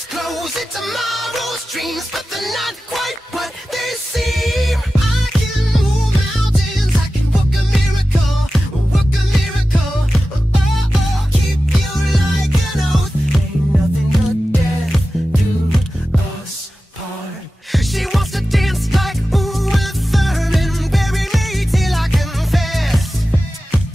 I slept in last night's tomorrow's dreams, but they're not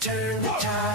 Turn the time.